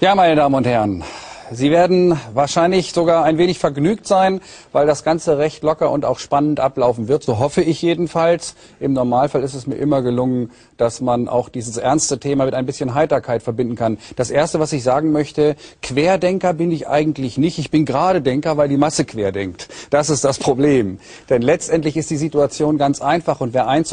Ja, meine Damen und Herren, Sie werden wahrscheinlich sogar ein wenig vergnügt sein, weil das Ganze recht locker und auch spannend ablaufen wird. So hoffe ich jedenfalls. Im Normalfall ist es mir immer gelungen, dass man auch dieses ernste Thema mit ein bisschen Heiterkeit verbinden kann. Das Erste, was ich sagen möchte, Querdenker bin ich eigentlich nicht. Ich bin gerade Denker, weil die Masse querdenkt. Das ist das Problem. Denn letztendlich ist die Situation ganz einfach und wer eins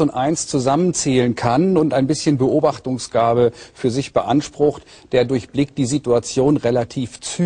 und eins zusammenzählen kann und ein bisschen Beobachtungsgabe für sich beansprucht, der durchblickt die Situation relativ zügig.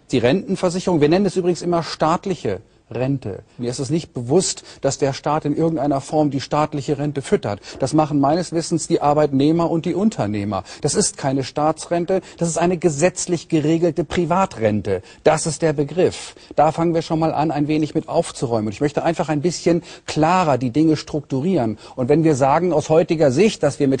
Die Rentenversicherung, wir nennen es übrigens immer staatliche Rente. Mir ist es nicht bewusst, dass der Staat in irgendeiner Form die staatliche Rente füttert. Das machen meines Wissens die Arbeitnehmer und die Unternehmer. Das ist keine Staatsrente, das ist eine gesetzlich geregelte Privatrente. Das ist der Begriff. Da fangen wir schon mal an, ein wenig mit aufzuräumen. Ich möchte einfach ein bisschen klarer die Dinge strukturieren. Und wenn wir sagen aus heutiger Sicht, dass wir mit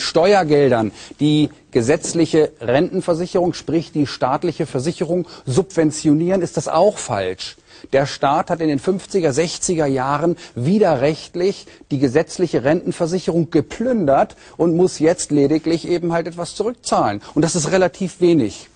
Steuergeldern die gesetzliche Rentenversicherung, sprich die staatliche Versicherung subventionieren, ist das auch falsch. Der Staat hat in den 50er, 60er Jahren widerrechtlich die gesetzliche Rentenversicherung geplündert und muss jetzt lediglich eben halt etwas zurückzahlen. Und das ist relativ wenig.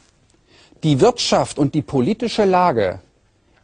Die Wirtschaft und die politische Lage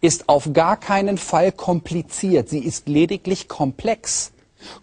ist auf gar keinen Fall kompliziert. Sie ist lediglich komplex.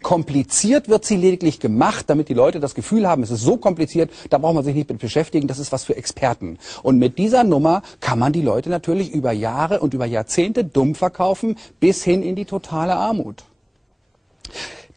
Kompliziert wird sie lediglich gemacht, damit die Leute das Gefühl haben, es ist so kompliziert, da braucht man sich nicht mit beschäftigen, das ist was für Experten. Und mit dieser Nummer kann man die Leute natürlich über Jahre und über Jahrzehnte dumm verkaufen, bis hin in die totale Armut.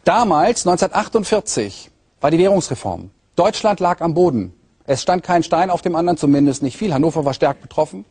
Damals, 1948, war die Währungsreform. Deutschland lag am Boden. Es stand kein Stein auf dem anderen, zumindest nicht viel. Hannover war stark betroffen.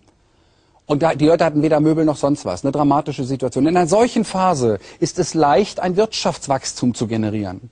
Und die Leute hatten weder Möbel noch sonst was. Eine dramatische Situation. In einer solchen Phase ist es leicht, ein Wirtschaftswachstum zu generieren.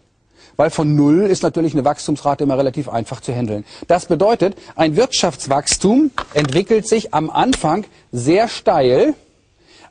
Weil von Null ist natürlich eine Wachstumsrate immer relativ einfach zu handeln. Das bedeutet, ein Wirtschaftswachstum entwickelt sich am Anfang sehr steil,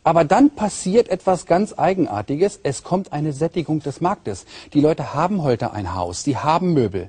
aber dann passiert etwas ganz Eigenartiges. Es kommt eine Sättigung des Marktes. Die Leute haben heute ein Haus, die haben Möbel.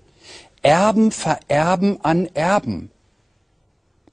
Erben vererben an Erben.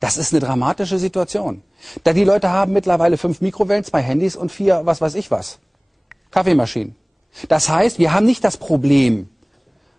Das ist eine dramatische Situation. Da die Leute haben mittlerweile fünf Mikrowellen, zwei Handys und vier, was weiß ich was, Kaffeemaschinen. Das heißt, wir haben nicht das Problem,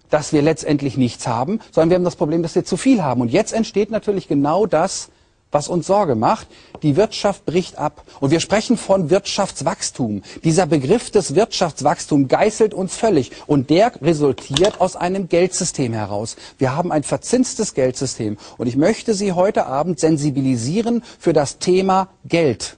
dass wir letztendlich nichts haben, sondern wir haben das Problem, dass wir zu viel haben. Und jetzt entsteht natürlich genau das, was uns Sorge macht. Die Wirtschaft bricht ab. Und wir sprechen von Wirtschaftswachstum. Dieser Begriff des Wirtschaftswachstums geißelt uns völlig. Und der resultiert aus einem Geldsystem heraus. Wir haben ein verzinstes Geldsystem. Und ich möchte Sie heute Abend sensibilisieren für das Thema Geld.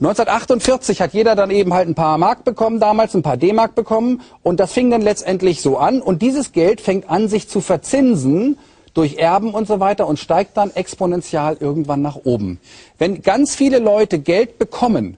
1948 hat jeder dann eben halt ein paar Mark bekommen, damals ein paar D-Mark bekommen. Und das fing dann letztendlich so an. Und dieses Geld fängt an, sich zu verzinsen durch Erben und so weiter und steigt dann exponentiell irgendwann nach oben. Wenn ganz viele Leute Geld bekommen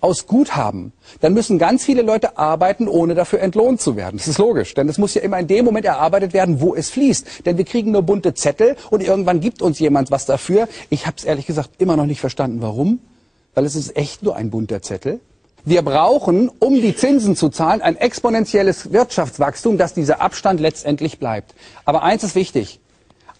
aus Guthaben, dann müssen ganz viele Leute arbeiten, ohne dafür entlohnt zu werden. Das ist logisch, denn es muss ja immer in dem Moment erarbeitet werden, wo es fließt. Denn wir kriegen nur bunte Zettel und irgendwann gibt uns jemand was dafür. Ich habe es ehrlich gesagt immer noch nicht verstanden, warum. Weil es ist echt nur ein bunter Zettel. Wir brauchen, um die Zinsen zu zahlen, ein exponentielles Wirtschaftswachstum, dass dieser Abstand letztendlich bleibt. Aber eins ist wichtig.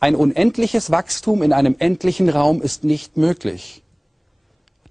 Ein unendliches Wachstum in einem endlichen Raum ist nicht möglich.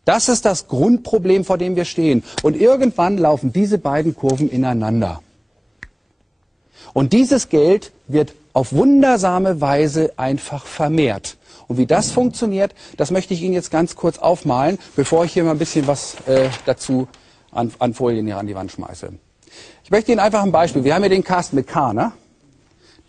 Das ist das Grundproblem, vor dem wir stehen. Und irgendwann laufen diese beiden Kurven ineinander. Und dieses Geld wird auf wundersame Weise einfach vermehrt. Und wie das funktioniert, das möchte ich Ihnen jetzt ganz kurz aufmalen, bevor ich hier mal ein bisschen was äh, dazu an, an Folien hier an die Wand schmeiße. Ich möchte Ihnen einfach ein Beispiel. Wir haben hier den Carsten mit K, ne?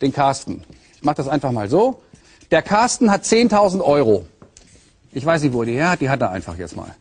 Den Carsten. Ich mache das einfach mal so. Der Carsten hat 10.000 Euro. Ich weiß nicht, wo die her hat, die hat er einfach jetzt mal.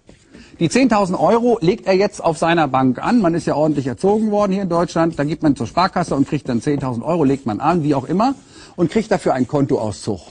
Die 10.000 Euro legt er jetzt auf seiner Bank an. Man ist ja ordentlich erzogen worden hier in Deutschland. Da geht man zur Sparkasse und kriegt dann 10.000 Euro, legt man an, wie auch immer, und kriegt dafür einen Kontoauszug.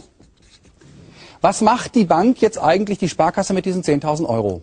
Was macht die Bank jetzt eigentlich, die Sparkasse, mit diesen 10.000 Euro?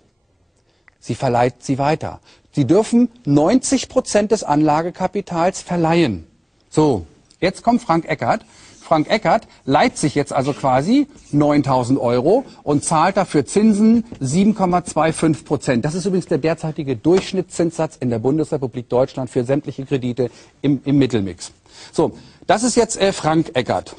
Sie verleiht sie weiter. Sie dürfen 90 Prozent des Anlagekapitals verleihen. So, jetzt kommt Frank Eckert Frank Eckert leiht sich jetzt also quasi 9000 Euro und zahlt dafür Zinsen 7,25 Prozent. Das ist übrigens der derzeitige Durchschnittszinssatz in der Bundesrepublik Deutschland für sämtliche Kredite im, im Mittelmix. So, das ist jetzt äh, Frank Eckert.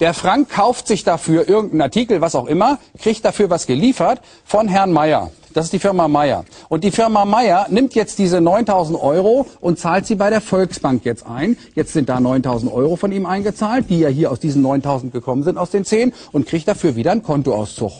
Der Frank kauft sich dafür irgendeinen Artikel, was auch immer, kriegt dafür was geliefert von Herrn Meier. Das ist die Firma Meier. Und die Firma Meier nimmt jetzt diese 9000 Euro und zahlt sie bei der Volksbank jetzt ein. Jetzt sind da 9000 Euro von ihm eingezahlt, die ja hier aus diesen 9000 gekommen sind, aus den 10, und kriegt dafür wieder einen Kontoauszug.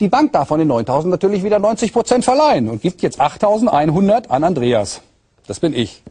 Die Bank darf von den 9000 natürlich wieder 90 Prozent verleihen und gibt jetzt 8100 an Andreas. Das bin ich.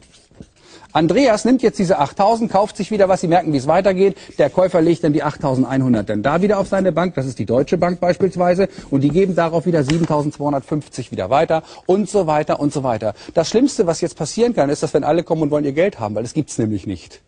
Andreas nimmt jetzt diese 8000, kauft sich wieder was, Sie merken, wie es weitergeht. Der Käufer legt dann die 8100 dann da wieder auf seine Bank, das ist die Deutsche Bank beispielsweise, und die geben darauf wieder 7250 wieder weiter und so weiter und so weiter. Das Schlimmste, was jetzt passieren kann, ist, dass wenn alle kommen und wollen ihr Geld haben, weil das gibt's nämlich nicht.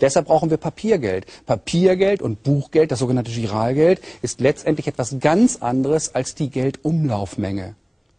Deshalb brauchen wir Papiergeld. Papiergeld und Buchgeld, das sogenannte Giralgeld, ist letztendlich etwas ganz anderes als die Geldumlaufmenge.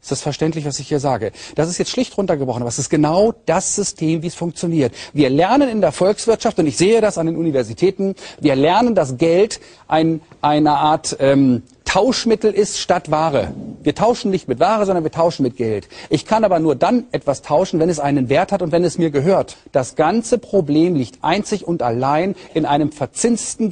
Ist das verständlich, was ich hier sage? Das ist jetzt schlicht runtergebrochen, aber es ist genau das System, wie es funktioniert. Wir lernen in der Volkswirtschaft, und ich sehe das an den Universitäten, wir lernen, dass Geld ein, eine Art ähm, Tauschmittel ist statt Ware. Wir tauschen nicht mit Ware, sondern wir tauschen mit Geld. Ich kann aber nur dann etwas tauschen, wenn es einen Wert hat und wenn es mir gehört. Das ganze Problem liegt einzig und allein in einem verzinsten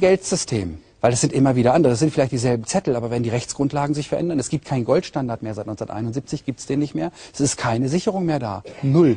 Geldsystem. Weil es sind immer wieder andere. Das sind vielleicht dieselben Zettel, aber wenn die Rechtsgrundlagen sich verändern, es gibt keinen Goldstandard mehr seit 1971, gibt es den nicht mehr. Es ist keine Sicherung mehr da. Null.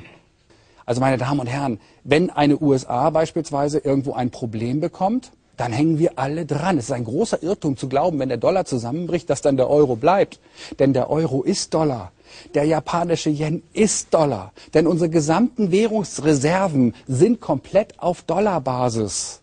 Also meine Damen und Herren, wenn eine USA beispielsweise irgendwo ein Problem bekommt, dann hängen wir alle dran. Es ist ein großer Irrtum zu glauben, wenn der Dollar zusammenbricht, dass dann der Euro bleibt. Denn der Euro ist Dollar. Der japanische Yen ist Dollar. Denn unsere gesamten Währungsreserven sind komplett auf Dollarbasis.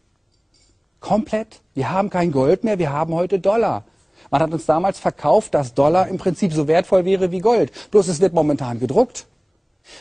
Komplett. Wir haben kein Gold mehr, wir haben heute Dollar. Man hat uns damals verkauft, dass Dollar im Prinzip so wertvoll wäre wie Gold. Bloß es wird momentan gedruckt.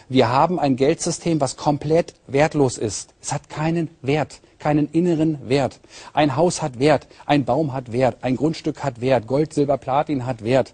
Wir haben ein Geldsystem, was komplett wertlos ist. Es hat keinen Wert, keinen inneren Wert. Ein Haus hat Wert, ein Baum hat Wert, ein Grundstück hat Wert, Gold, Silber, Platin hat Wert.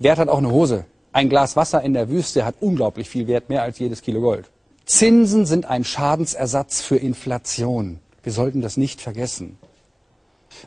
Wert hat auch eine Hose. Ein Glas Wasser in der Wüste hat unglaublich viel Wert, mehr als jedes Kilo Gold. Zinsen sind ein Schadensersatz für Inflation. Wir sollten das nicht vergessen.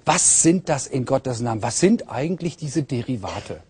Was sind das in Gottes Namen? Was sind eigentlich diese Derivate?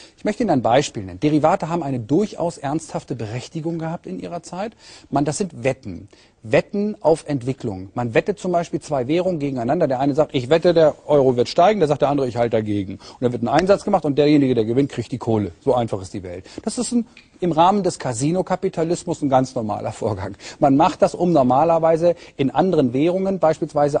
Ich möchte Ihnen ein Beispiel nennen. Derivate haben eine durchaus ernsthafte Berechtigung gehabt in ihrer Zeit. Man, das sind Wetten. Wetten auf Entwicklung. Man wettet zum Beispiel zwei Währungen gegeneinander. Der eine sagt, ich wette, der Euro wird steigen, der sagt der andere, ich halte dagegen. Und dann wird ein Einsatz gemacht und derjenige, der gewinnt, kriegt die Kohle. So einfach ist die Welt. Das ist ein, im Rahmen des Casino-Kapitalismus ein ganz normaler Vorgang. Man macht das, um normalerweise in anderen Währungen beispielsweise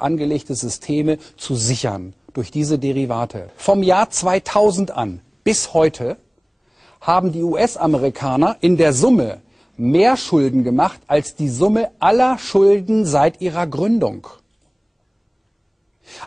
angelegte Systeme zu sichern durch diese Derivate. Vom Jahr 2000 an bis heute haben die US-Amerikaner in der Summe mehr Schulden gemacht als die Summe aller Schulden seit ihrer Gründung.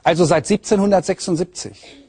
Also seit 1776.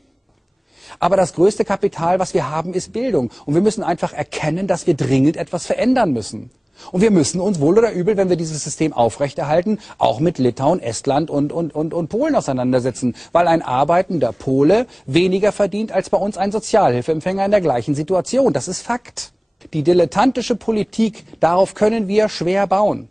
Aber das größte Kapital, was wir haben, ist Bildung. Und wir müssen einfach erkennen, dass wir dringend etwas verändern müssen. Und wir müssen uns wohl oder übel, wenn wir dieses System aufrechterhalten, auch mit Litauen, Estland und, und, und, und Polen auseinandersetzen, weil ein arbeitender Pole weniger verdient als bei uns ein Sozialhilfeempfänger in der gleichen Situation. Das ist Fakt. Die dilettantische Politik, darauf können wir schwer bauen.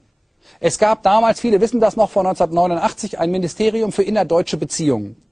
Es gab damals, viele wissen das noch, vor 1989 ein Ministerium für innerdeutsche Beziehungen.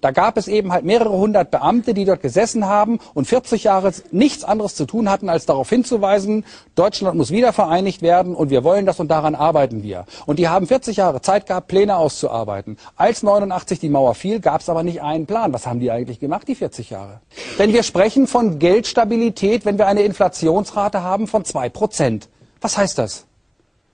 Da gab es eben halt mehrere hundert Beamte, die dort gesessen haben und 40 Jahre nichts anderes zu tun hatten, als darauf hinzuweisen, Deutschland muss wieder vereinigt werden und wir wollen das und daran arbeiten wir. Und die haben 40 Jahre Zeit gehabt, Pläne auszuarbeiten. Als 89 die Mauer fiel, gab es aber nicht einen Plan. Was haben die eigentlich gemacht, die 40 Jahre? Denn wir sprechen von Geldstabilität, wenn wir eine Inflationsrate haben von zwei Prozent. Was heißt das?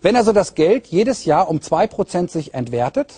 Wenn also das Geld jedes Jahr um zwei Prozent sich entwertet,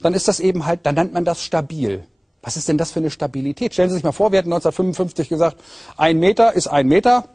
dann ist das eben halt, dann nennt man das stabil. Was ist denn das für eine Stabilität? Stellen Sie sich mal vor, wir hätten 1955 gesagt, ein Meter ist ein Meter,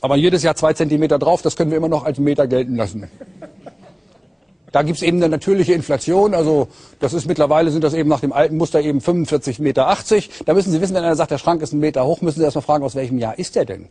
aber jedes Jahr zwei Zentimeter drauf, das können wir immer noch als Meter gelten lassen. Da gibt es eben eine natürliche Inflation, also das ist mittlerweile sind das eben nach dem alten Muster eben 45,80 Meter. Da müssen Sie wissen, wenn einer sagt, der Schrank ist ein Meter hoch, müssen Sie erstmal fragen, aus welchem Jahr ist der denn?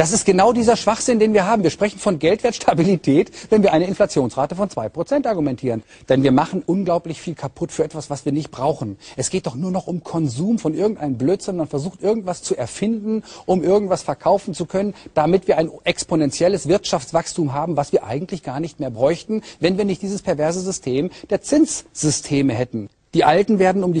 Das ist genau dieser Schwachsinn, den wir haben. Wir sprechen von Geldwertstabilität, wenn wir eine Inflationsrate von zwei Prozent argumentieren. Denn wir machen unglaublich viel kaputt für etwas, was wir nicht brauchen. Es geht doch nur noch um Konsum von irgendeinem Blödsinn. Man versucht irgendwas zu erfinden, um irgendwas verkaufen zu können, damit wir ein exponentielles Wirtschaftswachstum haben, was wir eigentlich gar nicht mehr bräuchten, wenn wir nicht dieses perverse System der Zinssysteme hätten. Die Alten werden um die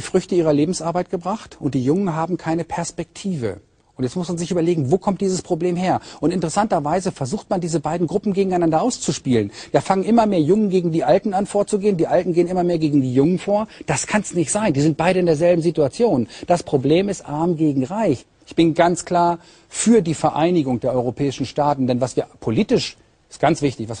Früchte ihrer Lebensarbeit gebracht und die Jungen haben keine Perspektive. Und jetzt muss man sich überlegen, wo kommt dieses Problem her? Und interessanterweise versucht man diese beiden Gruppen gegeneinander auszuspielen. Da fangen immer mehr Jungen gegen die Alten an vorzugehen, die Alten gehen immer mehr gegen die Jungen vor. Das kann es nicht sein. Die sind beide in derselben Situation. Das Problem ist arm gegen reich. Ich bin ganz klar für die Vereinigung der europäischen Staaten, denn was wir politisch ist ganz wichtig, was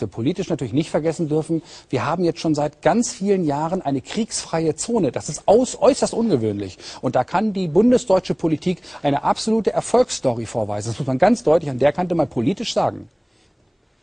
wir politisch natürlich nicht vergessen dürfen. Wir haben jetzt schon seit ganz vielen Jahren eine kriegsfreie Zone. Das ist aus, äußerst ungewöhnlich. Und da kann die bundesdeutsche Politik eine absolute Erfolgsstory vorweisen. Das muss man ganz deutlich an der Kante mal politisch sagen.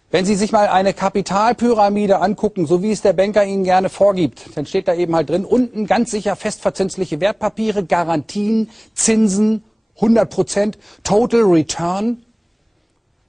Wenn Sie sich mal eine Kapitalpyramide angucken, so wie es der Banker Ihnen gerne vorgibt, dann steht da eben halt drin, unten ganz sicher festverzinsliche Wertpapiere, Garantien, Zinsen, 100 Prozent, Total Return.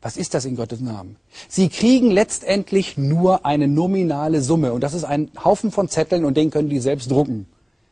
Was ist das in Gottes Namen? Sie kriegen letztendlich nur eine nominale Summe und das ist ein Haufen von Zetteln und den können die selbst drucken.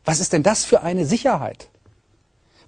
Was ist denn das für eine Sicherheit?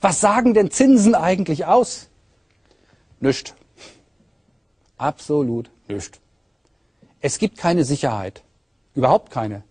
Was sagen denn Zinsen eigentlich aus? Nicht. Absolut nicht. Es gibt keine Sicherheit. Überhaupt keine.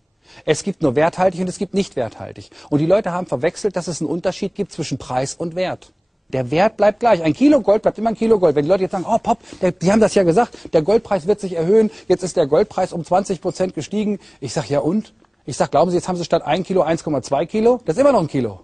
Es gibt nur werthaltig und es gibt nicht werthaltig. Und die Leute haben verwechselt, dass es einen Unterschied gibt zwischen Preis und Wert. Der Wert bleibt gleich. Ein Kilo Gold bleibt immer ein Kilo Gold. Wenn die Leute jetzt sagen, oh Pop, der, die haben das ja gesagt, der Goldpreis wird sich erhöhen, jetzt ist der Goldpreis um 20 Prozent gestiegen. Ich sage, ja und? Ich sage, glauben Sie, jetzt haben Sie statt ein Kilo 1,2 Kilo? Das ist immer noch ein Kilo.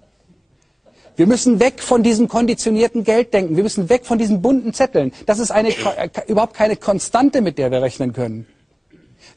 Wir müssen weg von diesem konditionierten Gelddenken. Wir müssen weg von diesen bunten Zetteln. Das ist eine, äh, überhaupt keine Konstante, mit der wir rechnen können.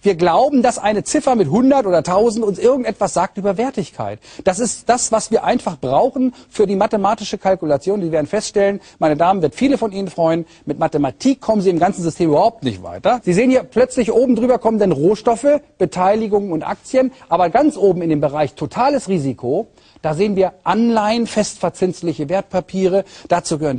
Wir glauben, dass eine Ziffer mit 100 oder 1000 uns irgendetwas sagt über Wertigkeit. Das ist das, was wir einfach brauchen für die mathematische Kalkulation. Die werden feststellen, meine Damen, wird viele von Ihnen freuen, mit Mathematik kommen Sie im ganzen System überhaupt nicht weiter. Sie sehen hier plötzlich oben drüber kommen dann Rohstoffe, Beteiligungen und Aktien, aber ganz oben in dem Bereich totales Risiko da sehen wir Anleihen, festverzinsliche Wertpapiere. Dazu gehören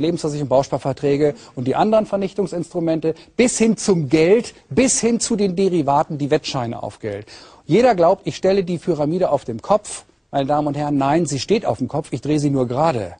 Lebensversicherung, Bausparverträge und die anderen Vernichtungsinstrumente bis hin zum Geld, bis hin zu den Derivaten, die Wettscheine auf Geld. Jeder glaubt, ich stelle die Pyramide auf dem Kopf. Meine Damen und Herren, nein, sie steht auf dem Kopf. Ich drehe sie nur gerade.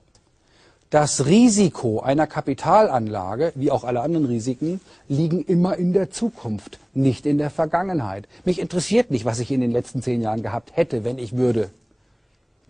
Das Risiko einer Kapitalanlage, wie auch alle anderen Risiken, liegen immer in der Zukunft, nicht in der Vergangenheit. Mich interessiert nicht, was ich in den letzten zehn Jahren gehabt hätte, wenn ich würde.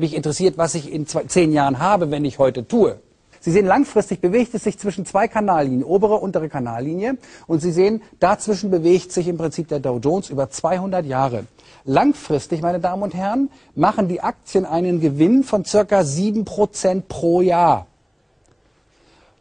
Mich interessiert, was ich in zwei, zehn Jahren habe, wenn ich heute tue. Sie sehen, langfristig bewegt es sich zwischen zwei Kanallinien, obere, untere Kanallinie. Und Sie sehen, dazwischen bewegt sich im Prinzip der Dow Jones über 200 Jahre. Langfristig, meine Damen und Herren, machen die Aktien einen Gewinn von circa 7% pro Jahr.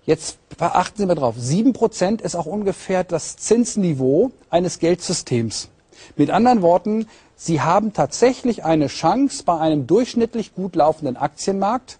Jetzt achten Sie mal drauf. 7% ist auch ungefähr das Zinsniveau eines Geldsystems. Mit anderen Worten, Sie haben tatsächlich eine Chance, bei einem durchschnittlich gut laufenden Aktienmarkt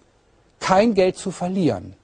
kein Geld zu verlieren.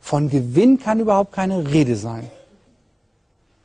Von Gewinn kann überhaupt keine Rede sein.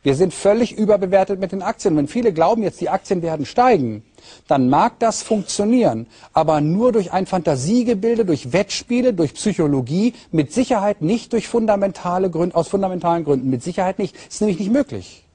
Wir sind völlig überbewertet mit den Aktien. Wenn viele glauben jetzt, die Aktien werden steigen, dann mag das funktionieren, aber nur durch ein Fantasiegebilde, durch Wettspiele, durch Psychologie, mit Sicherheit nicht durch fundamentale Gründe, aus fundamentalen Gründen, mit Sicherheit nicht. Das ist nämlich nicht möglich.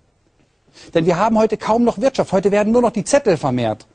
Denn wir haben heute kaum noch Wirtschaft. Heute werden nur noch die Zettel vermehrt,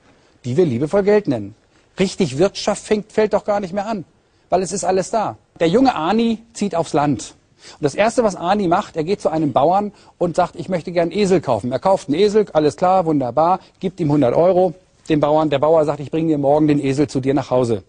die wir liebevoll Geld nennen. Richtig Wirtschaft fängt, fällt doch gar nicht mehr an, weil es ist alles da. Der junge Ani zieht aufs Land. Und das Erste, was Ani macht, er geht zu einem Bauern und sagt, ich möchte gern Esel kaufen. Er kauft einen Esel, alles klar, wunderbar, gibt ihm 100 Euro, dem Bauern. Der Bauer sagt, ich bringe dir morgen den Esel zu dir nach Hause.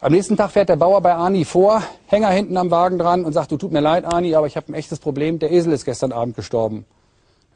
Am nächsten Tag fährt der Bauer bei Ani vor, Hänger hinten am Wagen dran und sagt, du tut mir leid, Ani, aber ich habe ein echtes Problem, der Esel ist gestern Abend gestorben.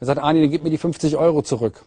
Er sagt, Arni, dann gib mir die 50 Euro zurück.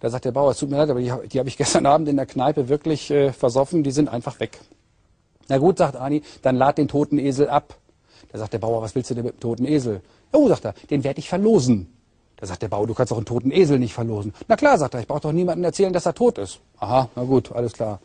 Da sagt der Bauer, es tut mir leid, aber die, die habe ich gestern Abend in der Kneipe wirklich äh, versoffen, die sind einfach weg. Na gut, sagt Arni, dann lad den toten Esel ab. Da sagt der Bauer, was willst du denn mit dem toten Esel? Oh, sagt er, den werde ich verlosen. Da sagt der Bauer, du kannst doch einen toten Esel nicht verlosen. Na klar, sagt er, ich brauche doch niemandem erzählen, dass er tot ist. Aha, na gut, alles klar.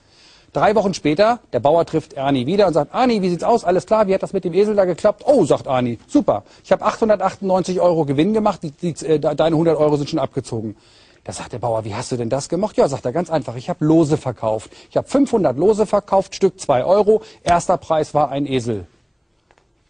Drei Wochen später, der Bauer trifft Ernie wieder und sagt, Ernie, wie sieht's aus? Alles klar, wie hat das mit dem Esel da geklappt? Oh, sagt Ernie, super. Ich habe 898 Euro Gewinn gemacht, die, die, äh, deine 100 Euro sind schon abgezogen. Da sagt der Bauer, wie hast du denn das gemacht? Ja, sagt er ganz einfach, ich habe Lose verkauft. Ich habe 500 Lose verkauft, Stück 2 Euro. Erster Preis war ein Esel.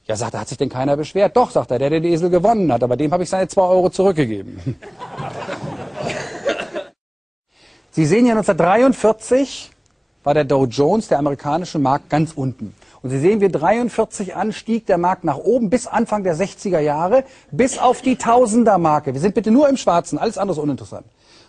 Ja, sagt er, hat sich denn keiner beschwert? Doch, sagt er, der, der den Esel gewonnen hat, aber dem habe ich seine 2 Euro zurückgegeben. Sie sehen ja 1943 war der Dow Jones, der amerikanische Markt, ganz unten. Und Sie sehen, wie 43 an stieg der Markt nach oben bis Anfang der 60er Jahre, bis auf die Tausender-Marke. Wir sind bitte nur im Schwarzen, alles andere ist uninteressant.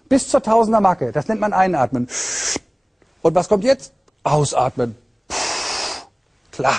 Bis zur Tausender-Marke, das nennt man Einatmen. Und was kommt jetzt? Ausatmen. Klar.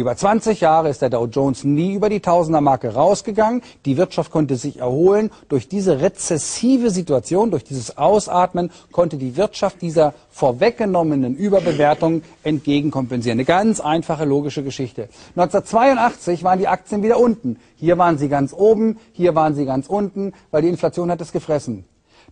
Über 20 Jahre ist der Dow Jones nie über die Tausendermarke rausgegangen. Die Wirtschaft konnte sich erholen. Durch diese rezessive Situation, durch dieses Ausatmen konnte die Wirtschaft dieser vorweggenommenen Überbewertung entgegenkompensieren. Eine ganz einfache logische Geschichte. 1982 waren die Aktien wieder unten. Hier waren sie ganz oben, hier waren sie ganz unten, weil die Inflation hat es gefressen.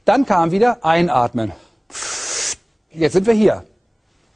Dann kam wieder Einatmen. Jetzt sind wir hier.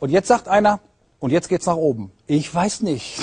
Und jetzt sagt einer, und jetzt geht's nach oben. Ich weiß nicht.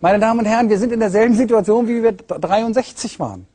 Meine Damen und Herren, wir sind in derselben Situation, wie wir 63 waren.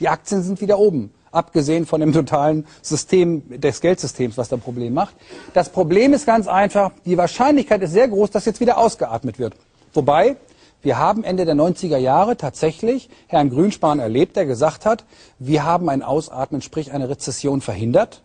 Die Aktien sind wieder oben. Abgesehen von dem totalen System des Geldsystems, was da Problem macht. Das Problem ist ganz einfach, die Wahrscheinlichkeit ist sehr groß, dass jetzt wieder ausgeatmet wird. Wobei, wir haben Ende der 90er Jahre tatsächlich Herrn Grünspan erlebt, der gesagt hat, wir haben ein Ausatmen, sprich eine Rezession verhindert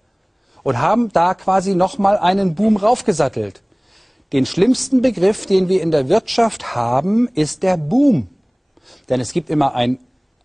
und haben da quasi nochmal einen Boom raufgesattelt. Den schlimmsten Begriff, den wir in der Wirtschaft haben, ist der Boom. Denn es gibt immer einen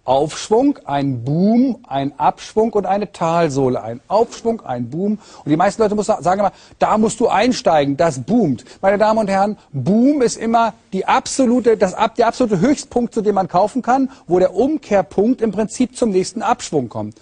Aufschwung, einen Boom, einen Abschwung und eine Talsohle. Ein Aufschwung, ein Boom. Und die meisten Leute muss sagen immer, da musst du einsteigen, das boomt. Meine Damen und Herren, Boom ist immer die absolute, das, der absolute Höchstpunkt, zu dem man kaufen kann, wo der Umkehrpunkt im Prinzip zum nächsten Abschwung kommt.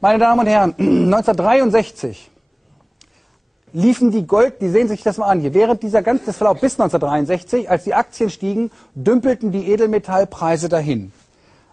Meine Damen und Herren, 1963 liefen die Gold, die sehen sich das mal an hier, während dieser ganzen Verlauf bis 1963, als die Aktien stiegen, dümpelten die Edelmetallpreise dahin.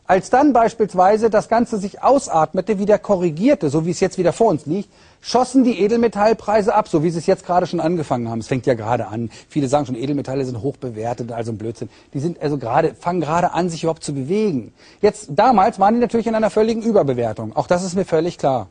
Als dann beispielsweise das Ganze sich ausatmete, wieder korrigierte, so wie es jetzt wieder vor uns liegt, schossen die Edelmetallpreise ab, so wie sie es jetzt gerade schon angefangen haben. Es fängt ja gerade an. Viele sagen schon, Edelmetalle sind hoch bewertet, also ein Blödsinn. Die sind also gerade, fangen gerade an, sich überhaupt zu bewegen. Jetzt, damals waren die natürlich in einer völligen Überbewertung. Auch das ist mir völlig klar.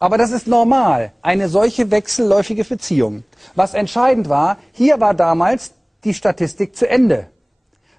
Aber das ist normal, eine solche wechselläufige Beziehung. Was entscheidend war, hier war damals die Statistik zu Ende.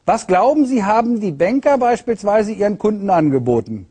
Was glauben Sie, haben die Banker beispielsweise ihren Kunden angeboten?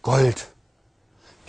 Gold.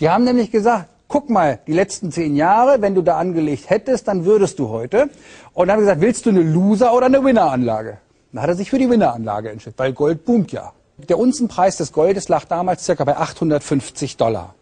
Die haben nämlich gesagt, guck mal, die letzten zehn Jahre, wenn du da angelegt hättest, dann würdest du heute. Und dann haben gesagt, willst du eine Loser- oder eine Winner-Anlage? Dann hat er sich für die Winner-Anlage entschieden, weil Gold boomt ja. Der Unzenpreis des Goldes lag damals circa bei 850 Dollar.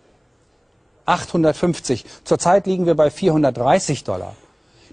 850. Zurzeit liegen wir bei 430 Dollar.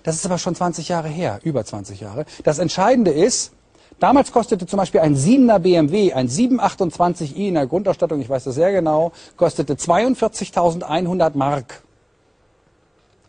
Das ist aber schon 20 Jahre her, über 20 Jahre. Das Entscheidende ist, damals kostete zum Beispiel ein 7er BMW, ein 728i in der Grundausstattung, ich weiß das sehr genau, kostete 42.100 Mark.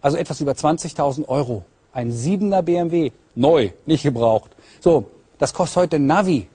Also etwas über 20.000 Euro. Ein 7er BMW, neu, nicht gebraucht. So, das kostet heute Navi.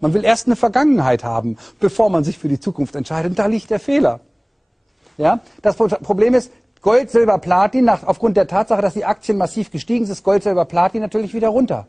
Man will erst eine Vergangenheit haben, bevor man sich für die Zukunft entscheidet. Und da liegt der Fehler. Ja? Das Problem ist, Gold, Silber, Platin, nach, aufgrund der Tatsache, dass die Aktien massiv gestiegen sind, ist Gold, Silber, Platin natürlich wieder runter.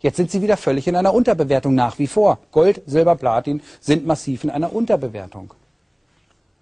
Jetzt sind sie wieder völlig in einer Unterbewertung nach wie vor. Gold, Silber, Platin sind massiv in einer Unterbewertung.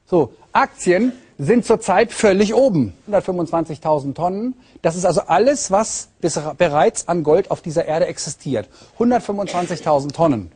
So, Aktien sind zurzeit völlig oben. 125.000 Tonnen. Das ist also alles, was bereits an Gold auf dieser Erde existiert. 125.000 Tonnen.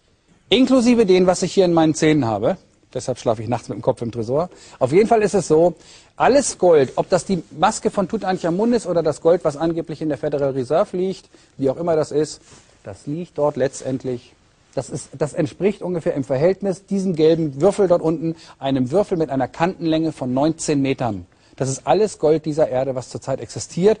Inklusive den, was ich hier in meinen Zähnen habe. Deshalb schlafe ich nachts mit dem Kopf im Tresor. Auf jeden Fall ist es so, alles Gold, ob das die Maske von Tutanchamun ist oder das Gold, was angeblich in der Federal Reserve liegt, wie auch immer das ist, das liegt dort letztendlich. Das, ist, das entspricht ungefähr im Verhältnis diesem gelben Würfel dort unten einem Würfel mit einer Kantenlänge von 19 Metern. Das ist alles Gold dieser Erde, was zurzeit existiert.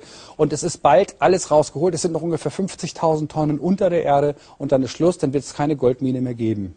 Und es ist bald alles rausgeholt. Es sind noch ungefähr 50.000 Tonnen unter der Erde. Und dann ist Schluss, dann wird es keine Goldmine mehr geben.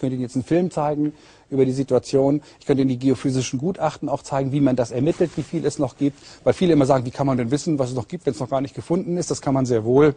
Ich könnte Ihnen jetzt einen Film zeigen über die Situation. Ich könnte Ihnen die geophysischen Gutachten auch zeigen, wie man das ermittelt, wie viel es noch gibt. Weil viele immer sagen, wie kann man denn wissen, was es noch gibt, wenn es noch gar nicht gefunden ist. Das kann man sehr wohl.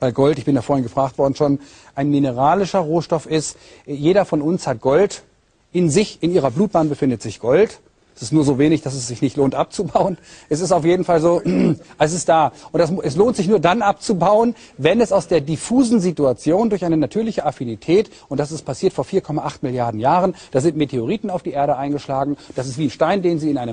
Weil Gold, ich bin ja vorhin gefragt worden schon, ein mineralischer Rohstoff ist. Jeder von uns hat Gold. In sich, in ihrer Blutbahn befindet sich Gold. Es ist nur so wenig, dass es sich nicht lohnt abzubauen. Es ist auf jeden Fall so, es ist da. Und das, es lohnt sich nur dann abzubauen, wenn es aus der diffusen Situation durch eine natürliche Affinität, und das ist passiert vor 4,8 Milliarden Jahren, da sind Meteoriten auf die Erde eingeschlagen. Das ist wie ein Stein, den sie in eine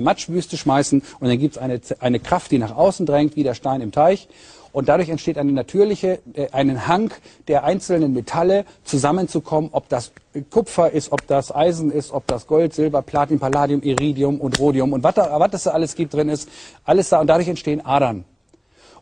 Matschwüste schmeißen. Und dann gibt es eine, eine Kraft, die nach außen drängt, wie der Stein im Teich. Und dadurch entsteht eine natürliche, äh, einen Hang der einzelnen Metalle zusammenzukommen, ob das Kupfer ist, ob das Eisen ist, ob das Gold, Silber, Platin, Palladium, Iridium und Rhodium und was, da, was das da alles gibt drin ist, alles da. Und dadurch entstehen Adern.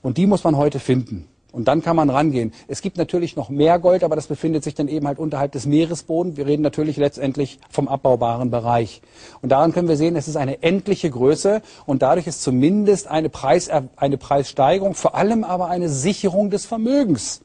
Und die muss man heute finden. Und dann kann man rangehen. Es gibt natürlich noch mehr Gold, aber das befindet sich dann eben halt unterhalb des Meeresbodens. Wir reden natürlich letztendlich vom abbaubaren Bereich. Und daran können wir sehen, es ist eine endliche Größe und dadurch ist zumindest eine, Preis, eine Preissteigerung, vor allem aber eine Sicherung des Vermögens.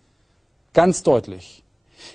Ganz deutlich.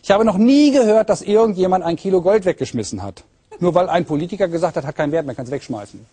Ich habe noch nie gehört, dass irgendjemand ein Kilo Gold weggeschmissen hat. Nur weil ein Politiker gesagt hat, hat keinen Wert, man kann es wegschmeißen.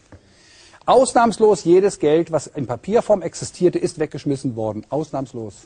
Ausnahmslos jedes Geld, was in Papierform existierte, ist weggeschmissen worden. Ausnahmslos.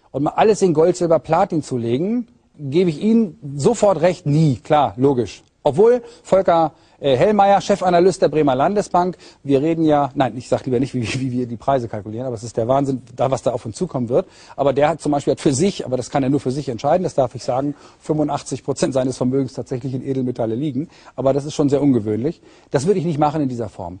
Und mal alles in Gold, Silber, Platin zu legen, gebe ich Ihnen sofort recht, nie. Klar, logisch. Obwohl Volker äh, Hellmeier, Chefanalyst der Bremer Landesbank, wir reden ja, nein, ich sage lieber nicht, wie, wie, wir die Preise kalkulieren, aber es ist der Wahnsinn, da was da auf uns zukommen wird. Aber der hat zum Beispiel hat für sich, aber das kann er nur für sich entscheiden, das darf ich sagen, 85 Prozent seines Vermögens tatsächlich in Edelmetalle liegen. Aber das ist schon sehr ungewöhnlich. Das würde ich nicht machen in dieser Form.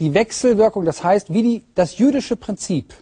Die Wechselwirkung, das heißt, wie die, das jüdische Prinzip,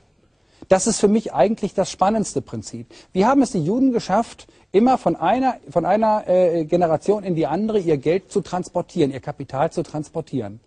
das ist für mich eigentlich das spannendste Prinzip. Wie haben es die Juden geschafft, immer von einer, von einer äh, Generation in die andere ihr Geld zu transportieren, ihr Kapital zu transportieren?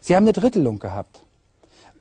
Sie haben eine Drittelung gehabt.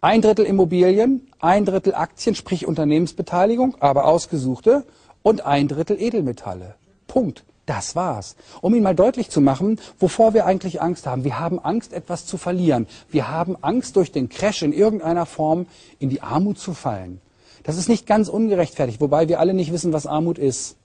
Ein Drittel Immobilien, ein Drittel Aktien, sprich Unternehmensbeteiligung, aber ausgesuchte, und ein Drittel Edelmetalle. Punkt. Das war's. Um Ihnen mal deutlich zu machen, wovor wir eigentlich Angst haben. Wir haben Angst, etwas zu verlieren. Wir haben Angst, durch den Crash in irgendeiner Form in die Armut zu fallen. Das ist nicht ganz ungerechtfertigt, wobei wir alle nicht wissen, was Armut ist.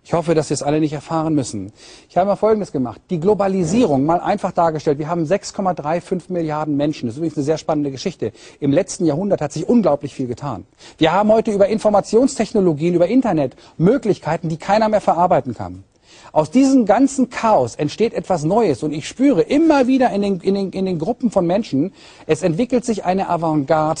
Ich hoffe, dass wir es alle nicht erfahren müssen. Ich habe mal Folgendes gemacht. Die Globalisierung mal einfach dargestellt. Wir haben 6,35 Milliarden Menschen. Das ist übrigens eine sehr spannende Geschichte. Im letzten Jahrhundert hat sich unglaublich viel getan. Wir haben heute über Informationstechnologien, über Internet Möglichkeiten, die keiner mehr verarbeiten kann. Aus diesem ganzen Chaos entsteht etwas Neues und ich spüre immer wieder in den, in den, in den Gruppen von Menschen, es entwickelt sich eine Avantgarde,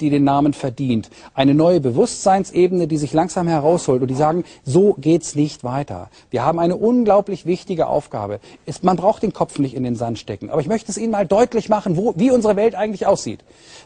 die den Namen verdient. Eine neue Bewusstseinsebene, die sich langsam herausholt und die sagen, so geht's nicht weiter. Wir haben eine unglaublich wichtige Aufgabe. Es, man braucht den Kopf nicht in den Sand stecken. Aber ich möchte es Ihnen mal deutlich machen, wo, wie unsere Welt eigentlich aussieht.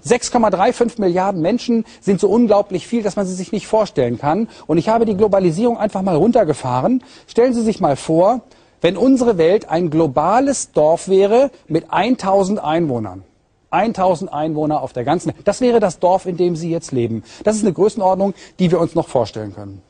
6,35 Milliarden Menschen sind so unglaublich viel, dass man sie sich nicht vorstellen kann. Und ich habe die Globalisierung einfach mal runtergefahren. Stellen Sie sich mal vor, wenn unsere Welt ein globales Dorf wäre mit 1000 Einwohnern. 1000 Einwohner auf der ganzen Welt. Das wäre das Dorf, in dem Sie jetzt leben. Das ist eine Größenordnung, die wir uns noch vorstellen können.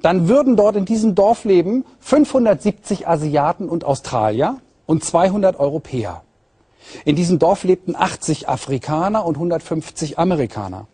Dann würden dort in diesem Dorf leben 570 Asiaten und Australier und 200 Europäer. In diesem Dorf lebten 80 Afrikaner und 150 Amerikaner.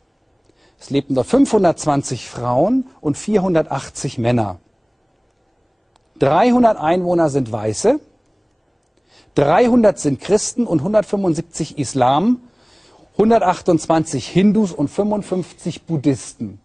Es lebten dort 520 Frauen und 480 Männer. 300 Einwohner sind Weiße, 300 sind Christen und 175 Islam, 128 Hindus und 55 Buddhisten.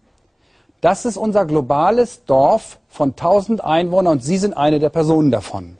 Das ist unser globales Dorf von 1000 Einwohnern und Sie sind eine der Personen davon.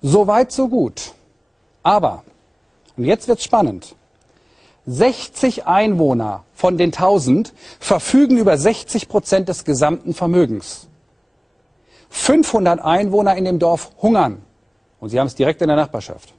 So weit, so gut. Aber, und jetzt wird's spannend, 60 Einwohner von den 1000 verfügen über 60 Prozent des gesamten Vermögens. 500 Einwohner in dem Dorf hungern. Und sie haben es direkt in der Nachbarschaft.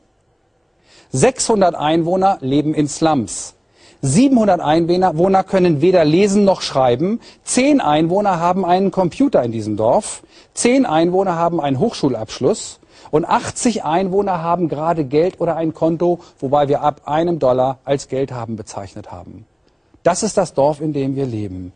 600 Einwohner leben in Slums. 700 Einwohner können weder lesen noch schreiben. 10 Einwohner haben einen Computer in diesem Dorf. 10 Einwohner haben einen Hochschulabschluss. Und 80 Einwohner haben gerade Geld oder ein Konto, wobei wir ab einem Dollar als Geld haben bezeichnet haben. Das ist das Dorf, in dem wir leben.